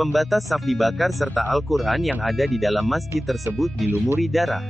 Pembatas saf dibakar serta Al-Quran yang ada di dalam masjid tersebut dilumuri darah.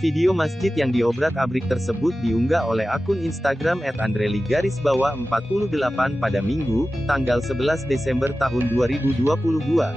Video masjid yang diobrak-abrik tersebut diunggah oleh akun Instagram @andreli garis bawah 48 pada Minggu, tanggal 11 Desember tahun 2022.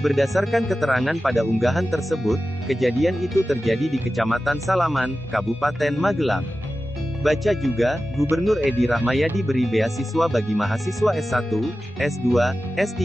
Berdasarkan keterangan pada unggahan tersebut, kejadian itu terjadi di Kecamatan Salaman, Kabupaten Magelang. Baca juga, Gubernur Edi Rahmayadi beri beasiswa bagi mahasiswa S1, S2, S3,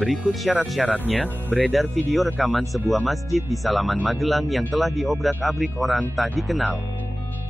berikut syarat-syaratnya, beredar video rekaman sebuah masjid di Salaman Magelang yang telah diobrak-abrik orang tak dikenal.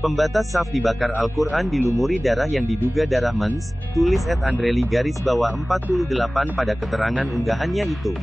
Pembatas saf dibakar Al-Quran dilumuri darah yang diduga darah mens, tulis Ed Andreli garis bawah 48 pada keterangan unggahannya itu.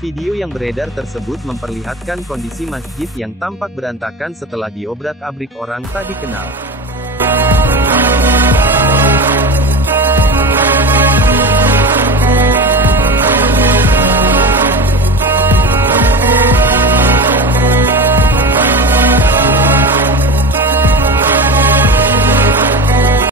Video yang beredar tersebut memperlihatkan kondisi masjid yang tampak berantakan setelah diobrak-abrik orang tak dikenal.